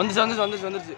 வந்துச்சு வந்துச்சு வந்துச்சு வந்துருச்சு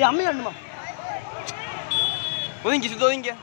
ஏ அம்மி வேணுமா ஒதுங்கி சுத்த ஒதுங்க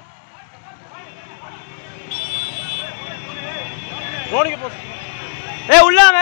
போ ஏ உள்ளாங்க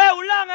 ஏ உள்ளாங்க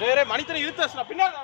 ரே ரே மணித்தனை இழுத்தாச்சுடா பின்னால்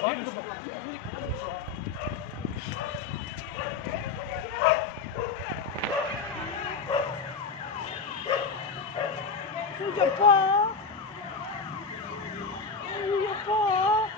Thank you. 谁在跑？谁在跑？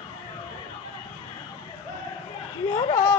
别打！